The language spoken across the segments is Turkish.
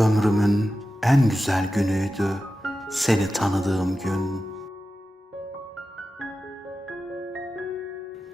Ömrümün en güzel günüydü seni tanıdığım gün.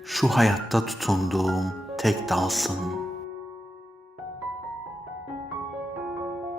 Şu hayatta tutunduğum tek dalsın.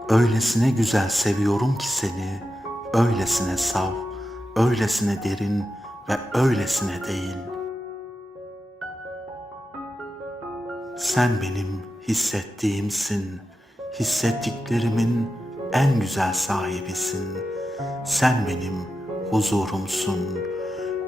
Öylesine güzel seviyorum ki seni, öylesine saf, öylesine derin ve öylesine değil. Sen benim hissettiğimsin, hissettiklerimin en güzel sahibisin. Sen benim huzurumsun,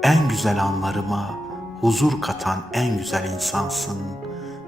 en güzel anlarıma huzur katan en güzel insansın.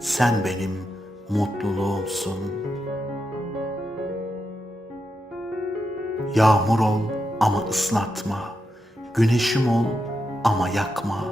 Sen benim mutluluğumsun. Yağmur ol ama ıslatma. Güneşim ol ama yakma.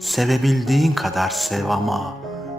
Sevebildiğin kadar sev ama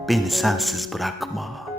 beni sensiz bırakma.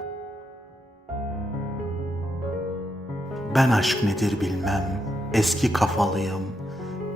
Ben aşk nedir bilmem, eski kafalıyım.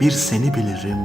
Bir seni bilirim,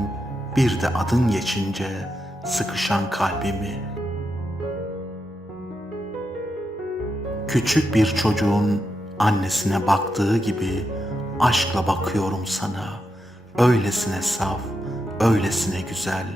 bir de adın geçince sıkışan kalbimi. Küçük bir çocuğun annesine baktığı gibi aşkla bakıyorum sana. Öylesine saf, öylesine güzel.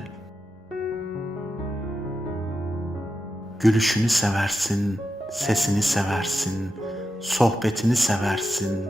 Gülüşünü seversin, sesini seversin, sohbetini seversin.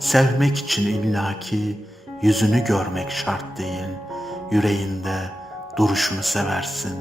Sevmek için illaki yüzünü görmek şart değil. Yüreğinde duruşunu seversin.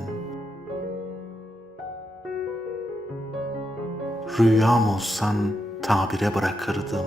Rüyam olsan tabire bırakırdım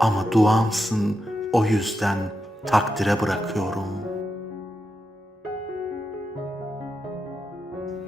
ama duamsın o yüzden takdire bırakıyorum.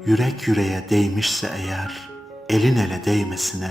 Yürek yüreğe değmişse eğer elin ele değmesine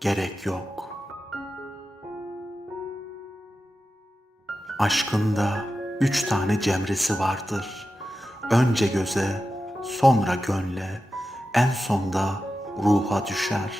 gerek yok. Aşkında üç tane cemresi vardır. Önce göze, sonra gönle, en sonda ruha düşer.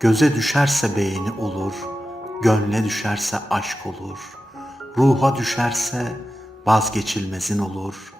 Göze düşerse beğeni olur, gönle düşerse aşk olur. Ruha düşerse vazgeçilmezin olur.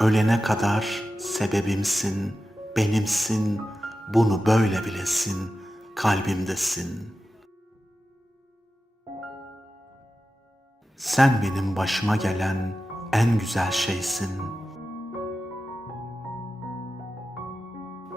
Ölene kadar sebebimsin, benimsin, bunu böyle bilesin, kalbimdesin. Sen benim başıma gelen en güzel şeysin.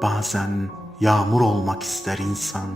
Bazen yağmur olmak ister insan,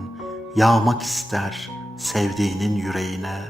yağmak ister sevdiğinin yüreğine.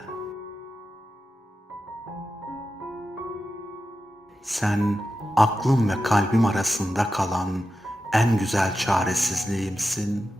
Sen aklım ve kalbim arasında kalan en güzel çaresizliğimsin.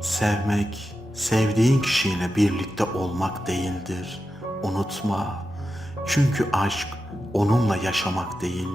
Sevmek, sevdiğin kişiyle birlikte olmak değildir. Unutma. Çünkü aşk onunla yaşamak değil,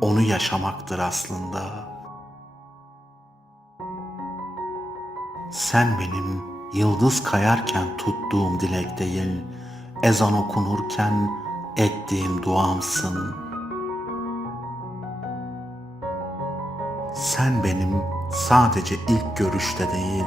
onu yaşamaktır aslında. Sen benim yıldız kayarken tuttuğum dilek değil, ezan okunurken ettiğim duamsın. Sen benim sadece ilk görüşte değil,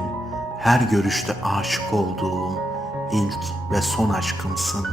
her görüşte aşık olduğum ilk ve son aşkımsın.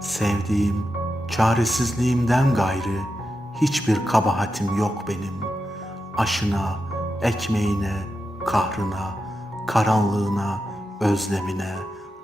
Sevdiğim, çaresizliğimden gayrı hiçbir kabahatim yok benim. Aşına, ekmeğine, kahrına, karanlığına, özlemine,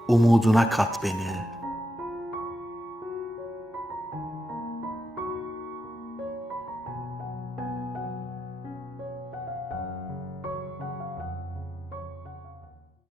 umuduna kat beni.''